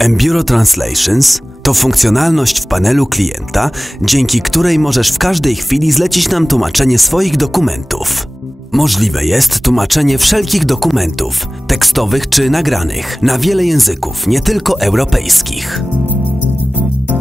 Emburo Translations to funkcjonalność w panelu klienta, dzięki której możesz w każdej chwili zlecić nam tłumaczenie swoich dokumentów. Możliwe jest tłumaczenie wszelkich dokumentów, tekstowych czy nagranych, na wiele języków, nie tylko europejskich.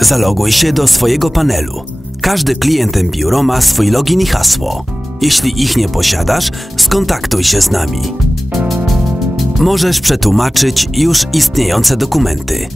Zaloguj się do swojego panelu. Każdy klient Emburo ma swój login i hasło. Jeśli ich nie posiadasz, skontaktuj się z nami. Możesz przetłumaczyć już istniejące dokumenty,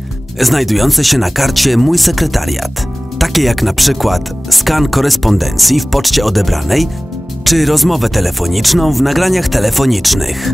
znajdujące się na karcie Mój Sekretariat, takie jak na przykład skan korespondencji w poczcie odebranej czy rozmowę telefoniczną w nagraniach telefonicznych.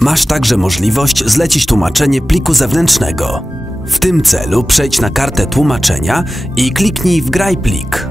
Masz także możliwość zlecić tłumaczenie pliku zewnętrznego. W tym celu przejdź na kartę tłumaczenia i kliknij w Graj plik.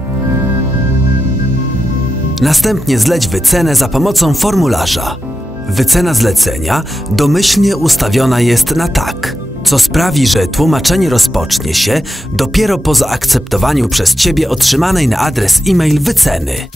Następnie zleć wycenę za pomocą formularza. Wycena zlecenia domyślnie ustawiona jest na tak, co sprawi, że tłumaczenie rozpocznie się dopiero po zaakceptowaniu przez Ciebie otrzymanej na adres e-mail wyceny.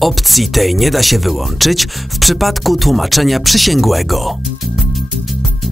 Opcji tej nie da się wyłączyć w przypadku tłumaczenia przysięgłego.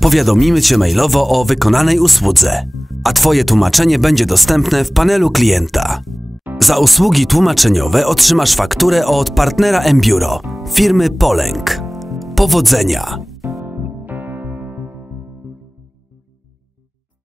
Powiadomimy Cię mailowo o wykonanej usłudze, a Twoje tłumaczenie będzie dostępne w panelu klienta. Za usługi tłumaczeniowe otrzymasz fakturę od partnera Emburo, firmy Polenk. Powodzenia!